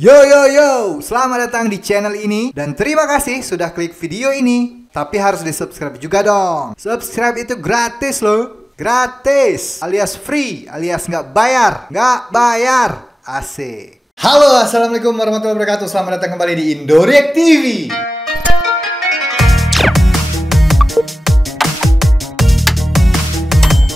Yo yo yo, selamat datang di channel ini dan terima kasih sudah klik video ini. Tapi harus di subscribe juga dong. Subscribe itu gratis loh, gratis, alias free, alias nggak bayar, nggak bayar. Asik. Halo, assalamualaikum warahmatullahi wabarakatuh. Selamat datang kembali di Indoreact TV.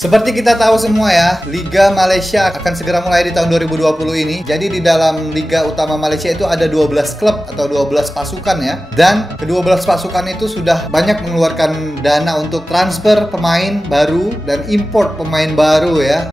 Seperti kita tahu semua ya, Liga Malaysia akan segera mulai di tahun 2020 ini. Jadi di dalam Liga Utama Malaysia itu ada 12 klub atau 12 pasukan ya. Dan kedua belas pasukan itu sudah banyak mengeluarkan dana untuk transfer pemain baru dan import pemain baru ya.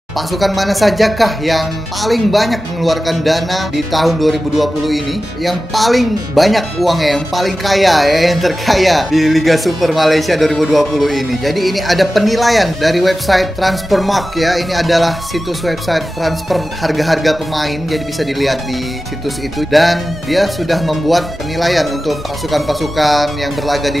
Pasukan mana sajakah yang paling banyak mengeluarkan dana di tahun 2020 ini? Yang paling banyak uangnya, yang paling kaya ya, yang terkaya di Liga Super Malaysia 2020 ini. Jadi ini ada penilaian dari website Transfermarkt ya. Ini adalah situs website transfer harga-harga pemain, jadi bisa dilihat di situs itu. Dan dia sudah membuat penilaian untuk pasukan-pasukan yang berlaga di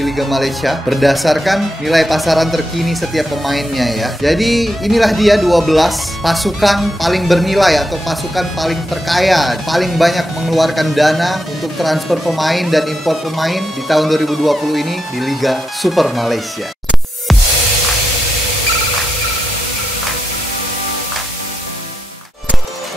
Liga Malaysia berdasarkan nilai pasaran terkini setiap pemainnya ya. Jadi inilah dia 12 pasukan paling bernilai atau pasukan paling terkaya, paling banyak mengeluarkan dana untuk transfer pemain dan impor pemain di tahun 2020 ini di Liga Super Malaysia.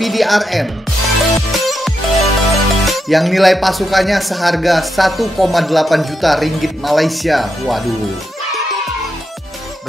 PDRM yang nilai pasukannya seharga 1,8 juta ringgit Malaysia. Waduh.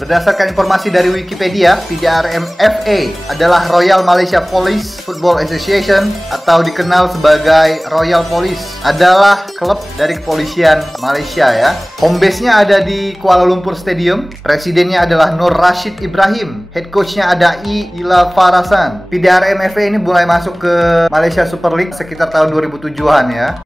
Berdasarkan informasi dari Wikipedia, PDRM FA adalah Royal Malaysia Police Football Association atau dikenal sebagai Royal Police. Adalah klub dari kepolisian Malaysia ya. Home base-nya ada di Kuala Lumpur Stadium. Presidennya adalah Nur Rashid Ibrahim. Head coach-nya ada I Ila Farasan. PDRM FA ini mulai masuk ke Malaysia Super League sekitar tahun 2007-an ya.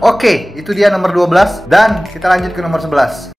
Oke, itu dia nomor 12 dan kita lanjut ke nomor 11.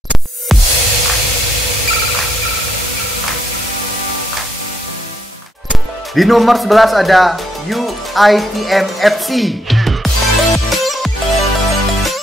Di nomor 11 ada UITM FC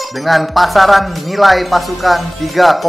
dengan pasaran nilai pasukan 3,6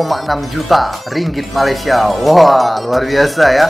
juta ringgit Malaysia. Wah, luar biasa ya.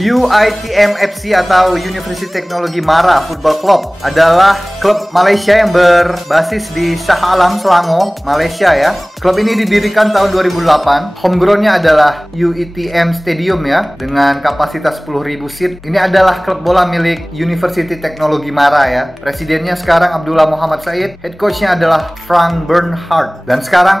UITM FC atau University Teknologi Mara Football Club adalah klub Malaysia yang berbasis di Shah Alam, Selangor, Malaysia ya. Klub ini didirikan tahun 2008. Homegroundnya adalah UITM Stadium ya, dengan kapasitas 10.000 seat. Ini adalah klub bola milik University Teknologi Mara ya. Presidennya sekarang Abdullah Muhammad Said, head coachnya adalah Frank Bernhard. Dan sekarang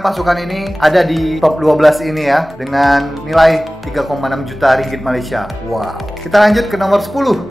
pasukan ini ada di top 12 ini ya, dengan nilai 3,6 juta ringgit Malaysia. Wow. Kita lanjut ke nomor 10.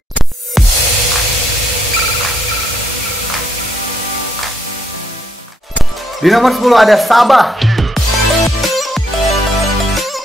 Di nomor 10 ada Sabah.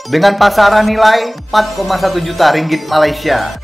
Dengan pasaran nilai 4,1 juta ringgit Malaysia.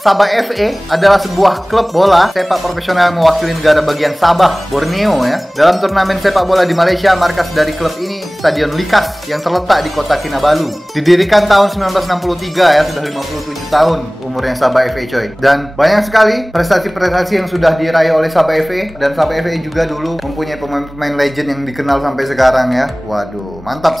Sabah FA adalah sebuah klub bola sepak profesional yang mewakili negara bagian Sabah, Borneo ya. Dalam turnamen sepak bola di Malaysia, markas dari klub ini Stadion Likas yang terletak di kota Kinabalu. Didirikan tahun 1963 ya, sudah 57 tahun umurnya Sabah FA coy. Dan banyak sekali prestasi-prestasi yang sudah diraih oleh Sabah FA dan Sabah FA juga dulu mempunyai pemain-pemain legend yang dikenal sampai sekarang ya. Waduh, mantap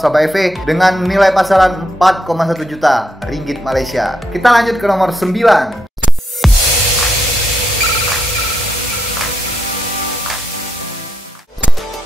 Sabah FA dengan nilai pasaran 4,1 juta ringgit Malaysia. Kita lanjut ke nomor 9.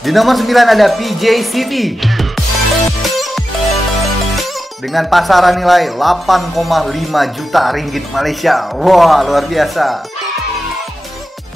Di nomor 9 ada PJ City dengan pasaran nilai 8,5 juta ringgit Malaysia. Wah, luar biasa.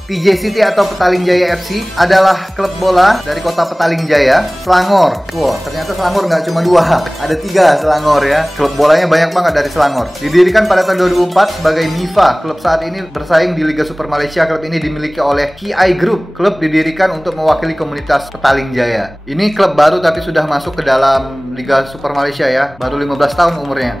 PJ City atau Petaling Jaya FC adalah klub bola dari kota Petaling Jaya, Selangor. Wah, ternyata Selangor nggak cuma dua, ada tiga Selangor ya. Klub bolanya banyak banget dari Selangor. Didirikan pada tahun 2004 sebagai MIFA. Klub saat ini bersaing di Liga Super Malaysia. Klub ini dimiliki oleh KI Group. Klub didirikan untuk mewakili komunitas Petaling Jaya. Ini klub baru tapi sudah masuk ke dalam Liga Super Malaysia ya. Baru 15 tahun umurnya.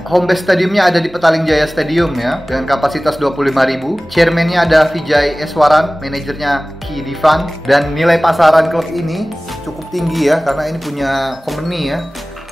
Home stadiumnya ada di Petaling Jaya Stadium ya, dengan kapasitas 25.000. Chairmannya ada Vijay Eswaran manajernya Ki Divan. Dan nilai pasaran klub ini cukup tinggi ya karena ini punya company ya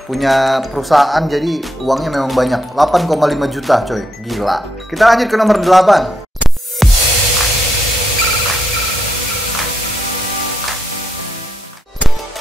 punya perusahaan jadi uangnya memang banyak. 8,5 juta coy. Gila. Kita lanjut ke nomor 8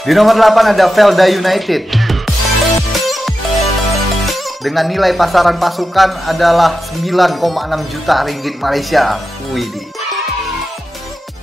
Di nomor 8 ada Velda United. Dengan nilai pasaran pasukan adalah 9,6 juta ringgit Malaysia. Wih,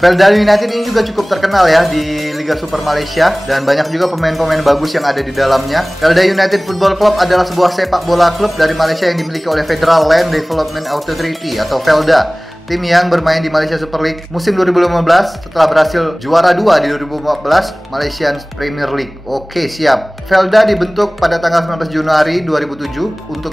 Felda United ini juga cukup terkenal ya di Liga Super Malaysia dan banyak juga pemain-pemain bagus yang ada di dalamnya. Felda United Football Club adalah sebuah sepak bola klub dari Malaysia yang dimiliki oleh Federal Land Development Authority atau Felda tim yang bermain di Malaysia Super League musim 2015 setelah berhasil juara 2 di 2014 Malaysian Premier League. Oke, siap. Felda dibentuk pada tanggal 19 Januari 2007 untuk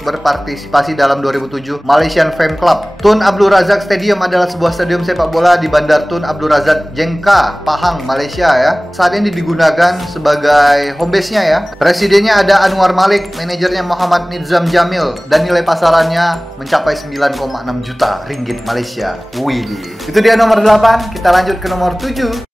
berpartisipasi dalam 2007 Malaysian Fame Club. Tun Abdul Razak Stadium adalah sebuah stadium sepak bola di Bandar Tun Abdul Razak Jengka, Pahang, Malaysia ya. Saat ini digunakan sebagai home base-nya ya. Presidennya ada Anwar Malik, manajernya Muhammad Nizam Jamil dan nilai pasarannya mencapai 9,6 juta ringgit Malaysia. Wih, itu dia nomor 8. Kita lanjut ke nomor 7.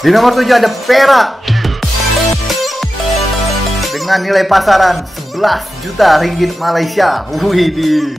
Di nomor 7 ada Perak dengan nilai pasaran 11 juta ringgit Malaysia. Wih,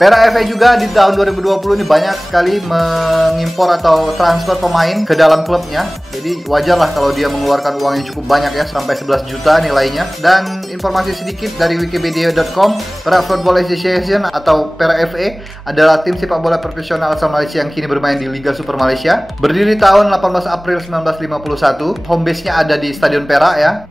di Perak FA juga di tahun 2020 ini banyak sekali mengimpor atau transfer pemain ke dalam klubnya. Jadi wajar lah kalau dia mengeluarkan uang yang cukup banyak ya, sampai 11 juta nilainya. Dan informasi sedikit dari wikipedia.com, Perak Football Association atau Perak FA adalah tim sepak bola profesional asal Malaysia yang kini bermain di Liga Super Malaysia. Berdiri tahun 18 April 1951, home base-nya ada di Stadion Perak ya.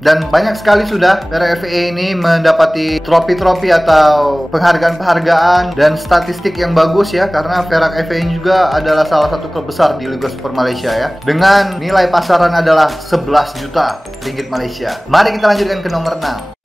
Dan banyak sekali sudah Perak FA ini mendapati trofi-trofi atau penghargaan-penghargaan dan statistik yang bagus ya karena Perak FA juga adalah salah satu klub besar di Liga Super Malaysia ya dengan nilai pasaran adalah 11 juta ringgit Malaysia. Mari kita lanjutkan ke nomor 6.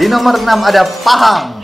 Di nomor 6 ada Pahang.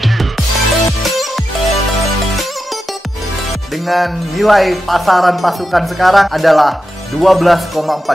Dengan nilai pasaran pasukan sekarang adalah 12,4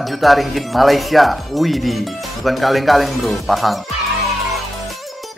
juta ringgit Malaysia. Wih di bukan kaleng-kaleng bro, paham.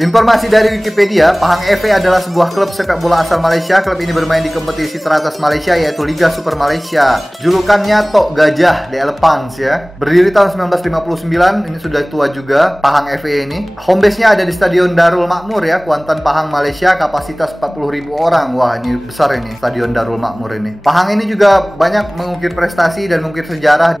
Informasi dari Wikipedia, Pahang FA adalah sebuah klub sepak bola asal Malaysia. Klub ini bermain di kompetisi teratas Malaysia yaitu Liga Super Malaysia. Julukannya Tok Gajah The Elephants ya. Berdiri tahun 1959, ini sudah tua juga Pahang FA ini. Home base-nya ada di Stadion Darul Makmur ya, Kuantan Pahang Malaysia, kapasitas 40.000 orang. Wah, ini besar ini Stadion Darul Makmur ini. Pahang ini juga banyak mengukir prestasi dan mengukir sejarah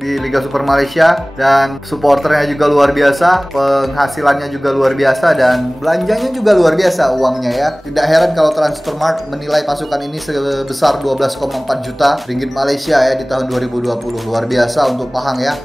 di Liga Super Malaysia dan supporternya juga luar biasa, penghasilannya juga luar biasa dan Belanjanya juga luar biasa uangnya ya. Tidak heran kalau Transfermarkt menilai pasukan ini sebesar 12,4 juta ringgit Malaysia ya di tahun 2020. Luar biasa untuk Pahang ya.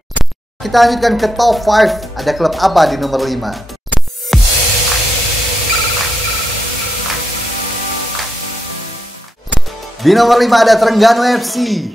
Kita lanjutkan ke top 5. Ada klub apa di nomor 5? Di nomor 5 ada Terengganu FC.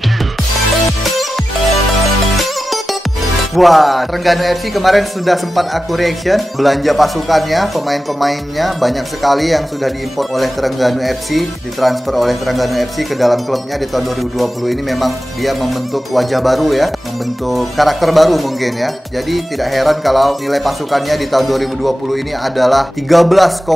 Wah, Terengganu FC kemarin sudah sempat aku reaction belanja pasukannya, pemain-pemainnya banyak sekali yang sudah diimpor oleh Terengganu FC, ditransfer oleh Terengganu FC ke dalam klubnya di tahun 2020 ini memang dia membentuk wajah baru ya, membentuk karakter baru mungkin ya. Jadi tidak heran kalau nilai pasukannya di tahun 2020 ini adalah 13,9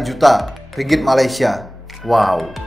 juta ringgit Malaysia. Wow.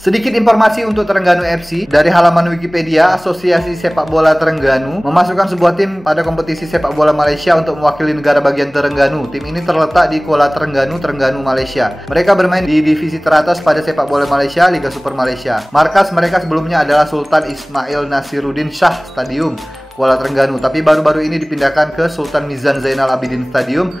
Sedikit informasi untuk Terengganu FC dari halaman Wikipedia, Asosiasi Sepak Bola Terengganu memasukkan sebuah tim pada kompetisi sepak bola Malaysia untuk mewakili negara bagian Terengganu. Tim ini terletak di Kuala Terengganu, Terengganu, Malaysia. Mereka bermain di divisi teratas pada sepak bola Malaysia, Liga Super Malaysia. Markas mereka sebelumnya adalah Sultan Ismail Nasiruddin Shah Stadium Kuala Terengganu, tapi baru-baru ini dipindahkan ke Sultan Mizan Zainal Abidin Stadium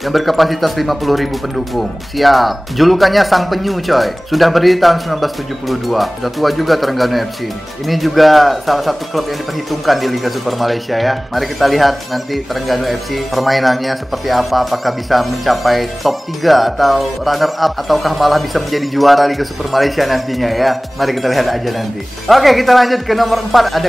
yang berkapasitas 50.000 pendukung. Siap. Julukannya Sang Penyu, coy. Sudah berdiri tahun 1972. Sudah tua juga Terengganu FC ini. Ini juga salah satu klub yang diperhitungkan di Liga Super Malaysia ya. Mari kita lihat nanti Terengganu FC permainannya seperti apa, apakah bisa mencapai top 3 atau runner up ataukah malah bisa menjadi juara Liga Super Malaysia nantinya ya. Mari kita lihat aja nanti. Oke, kita lanjut ke nomor 4. Ada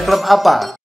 klub apa?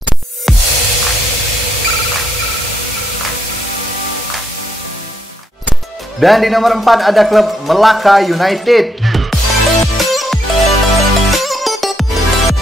Dan di nomor 4 ada klub Melaka United.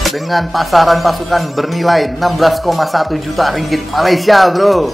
Dengan pasaran pasukan bernilai 16,1 juta ringgit Malaysia, bro.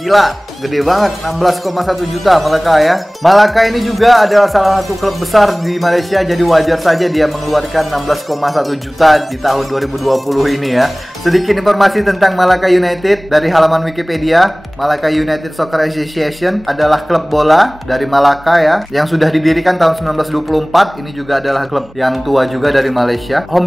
Gila. Gede banget 16,1 juta Malaka ya. Malaka ini juga adalah salah satu klub besar di Malaysia jadi wajar saja dia mengeluarkan 16,1 juta di tahun 2020 ini ya. Sedikit informasi tentang Malaka United dari halaman Wikipedia. Malaka United Soccer Association adalah klub bola dari Malaka ya yang sudah didirikan tahun 1924. Ini juga adalah klub yang tua juga dari Malaysia. Home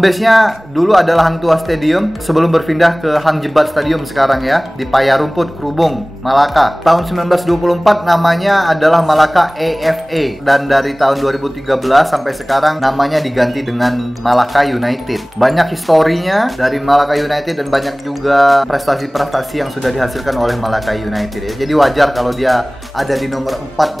base-nya dulu adalah Hang Tua Stadium sebelum berpindah ke Hang Jebat Stadium sekarang ya di Paya Rumput Kerubung, Malaka. Tahun 1924 namanya adalah Malaka AFA dan dari tahun 2013 sampai sekarang namanya diganti dengan Malaka United. Banyak historinya dari Malaka United dan banyak juga prestasi-prestasi yang sudah dihasilkan oleh Malaka United ya. Jadi wajar kalau dia ada di nomor 4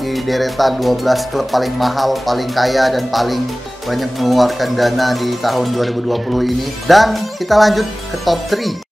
di deretan 12 klub paling mahal, paling kaya dan paling banyak mengeluarkan dana di tahun 2020 ini. Dan kita lanjut ke top 3.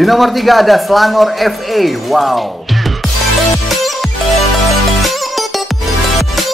Di nomor 3 ada Selangor FA. Wow.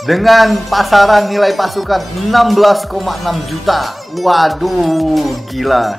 Dengan pasaran nilai pasukan 16,6 juta. Waduh, gila.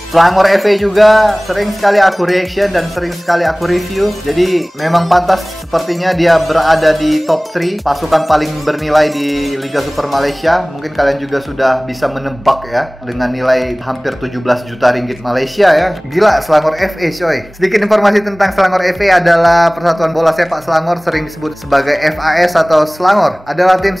Selangor FA juga sering sekali aku reaction dan sering sekali aku review. Jadi memang pantas sepertinya dia berada di top 3 pasukan paling bernilai di Liga Super Malaysia. Mungkin kalian juga sudah bisa menebak ya dengan nilai hampir 17 juta ringgit Malaysia ya. Gila Selangor FA coy. Sedikit informasi tentang Selangor FA adalah Persatuan Bola Sepak Selangor sering disebut sebagai FAS atau Selangor. Adalah tim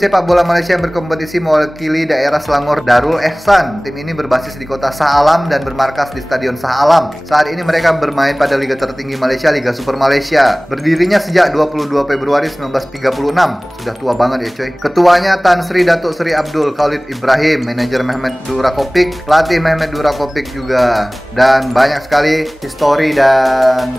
sepak bola Malaysia yang berkompetisi mewakili daerah Selangor Darul Ehsan. Tim ini berbasis di kota Shah Alam dan bermarkas bermarkas di Stadion Shah Alam. Saat ini mereka bermain pada liga tertinggi Malaysia, Liga Super Malaysia. Berdirinya sejak 22 Februari 1936. Sudah tua banget ya coy. Ketuanya Tan Sri Datuk Sri Abdul Khalid Ibrahim, manajer Mehmet Durakopik, pelatih Mehmet Durakopik juga. Dan banyak sekali histori dan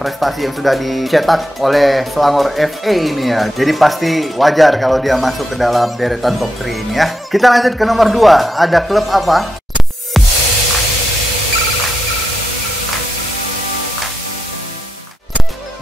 prestasi yang sudah dicetak oleh Selangor FA ini ya. Jadi pasti wajar kalau dia masuk ke dalam deretan top 3 ini ya. Kita lanjut ke nomor 2. Ada klub apa?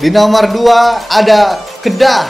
Di nomor 2 ada Kedah.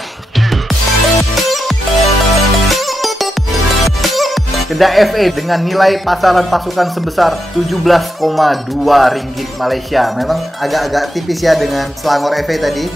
Kedah FA dengan nilai pasaran pasukan sebesar 17,2 ringgit Malaysia. Memang agak-agak tipis ya dengan Selangor FA tadi.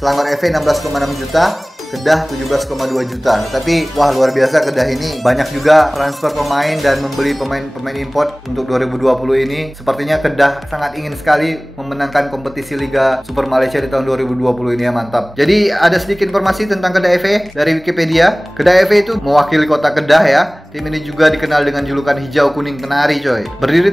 Selangor FA 16,6 juta, Kedah 17,2 juta. Tapi wah luar biasa Kedah ini banyak juga transfer pemain dan membeli pemain-pemain import untuk 2020 ini. Sepertinya Kedah sangat ingin sekali memenangkan kompetisi Liga Super Malaysia di tahun 2020 ini ya mantap. Jadi ada sedikit informasi tentang Kedah FA dari Wikipedia. Kedah FA itu mewakili kota Kedah ya. Tim ini juga dikenal dengan julukan hijau kuning kenari coy. Berdiri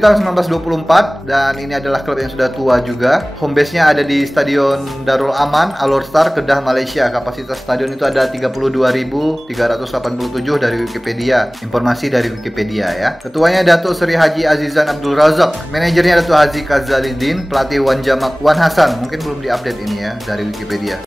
tahun 1924 dan ini adalah klub yang sudah tua juga. Home base-nya ada di Stadion Darul Aman, Alor Star, Kedah, Malaysia. Kapasitas stadion itu ada 32.387 dari Wikipedia. Informasi dari Wikipedia ya. Ketuanya Datuk Seri Haji Azizan Abdul Razak. Manajernya Datuk Haji Kazalidin, pelatih Wan Jamak Wan Hasan. Mungkin belum diupdate ini ya dari Wikipedia.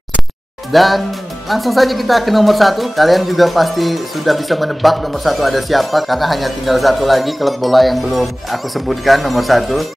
Dan langsung saja kita ke nomor satu. Kalian juga pasti sudah bisa menebak nomor satu ada siapa karena hanya tinggal satu lagi klub bola yang belum aku sebutkan nomor satu.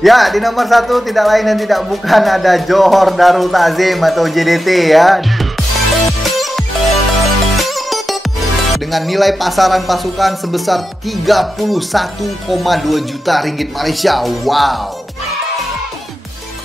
Ya, di nomor satu tidak lain dan tidak bukan ada Johor Darul Tazim atau JDT ya. Dengan nilai pasaran pasukan sebesar 31,2 juta ringgit Malaysia. Wow.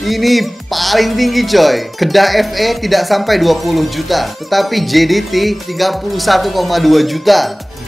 Ini paling tinggi coy. Kedah FA tidak sampai 20 juta, tetapi JDT 31,2 juta.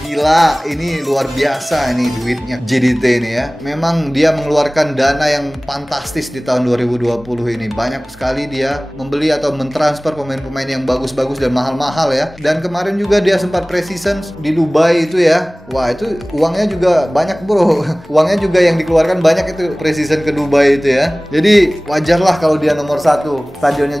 Gila, ini luar biasa ini duitnya JDT ini ya. Memang dia mengeluarkan dana yang fantastis di tahun 2020 ini. Banyak sekali dia membeli atau mentransfer pemain-pemain yang bagus-bagus dan mahal-mahal ya. Dan kemarin juga dia sempat preseason di Dubai itu ya. Wah, itu uangnya juga banyak bro. Uangnya juga yang dikeluarkan banyak itu preseason ke Dubai itu ya. Jadi wajarlah kalau dia nomor satu. Stadionnya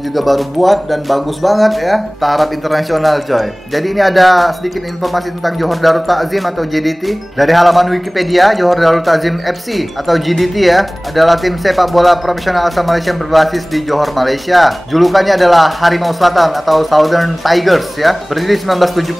juga baru buat dan bagus banget ya. Taraf internasional coy. Jadi ini ada sedikit informasi tentang Johor Darul Takzim atau JDT. Dari halaman Wikipedia, Johor Darul Takzim FC atau JDT ya, adalah tim sepak bola profesional asal Malaysia yang berbasis di Johor, Malaysia. Julukannya adalah Harimau Selatan atau Southern Tigers ya. Berdiri 1972,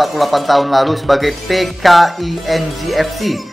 48 tahun lalu sebagai PKING FC 2019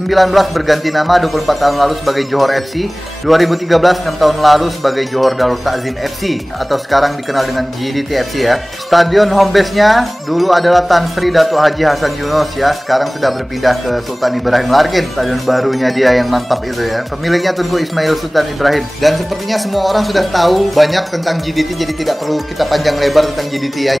berganti nama 24 tahun lalu sebagai Johor FC, 2013 6 tahun lalu sebagai Johor Darul Takzim FC atau sekarang dikenal dengan GDT FC ya. Stadion home base-nya dulu adalah Tan Sri Datuk Haji Hasan Yunus ya, sekarang sudah berpindah ke Sultan Ibrahim Larkin, stadion barunya dia yang mantap itu ya. Pemiliknya Tunku Ismail Sultan Ibrahim. Dan sepertinya semua orang sudah tahu banyak tentang GDT jadi tidak perlu kita panjang lebar tentang GDT ya.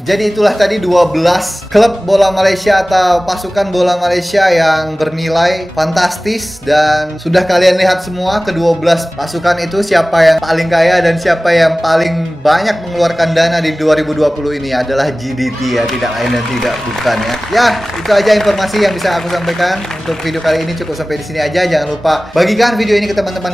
Jadi itulah tadi 12 klub bola Malaysia atau pasukan bola Malaysia yang bernilai fantastis dan sudah kalian lihat semua ke-12 pasukan itu siapa yang paling kaya dan siapa yang paling banyak mengeluarkan dana di 2020 ini adalah GDT ya, tidak lain dan tidak bukan ya. Ya, itu aja informasi yang bisa aku sampaikan untuk video kali ini cukup sampai di sini aja. Jangan lupa bagikan video ini ke teman-teman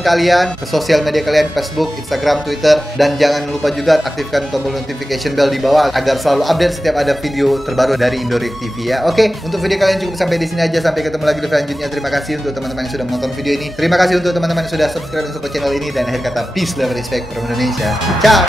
kalian, ke sosial media kalian Facebook, Instagram, Twitter dan jangan lupa juga aktifkan tombol notification bell di bawah agar selalu selalu update setiap ada video terbaru dari Indorik TV ya. Oke, untuk video kalian cukup sampai di sini aja. Sampai ketemu lagi di selanjutnya. Terima kasih untuk teman-teman yang sudah menonton video ini. Terima kasih untuk teman-teman yang sudah subscribe dan support channel ini dan akhir kata peace, love, respect from Indonesia. Ciao.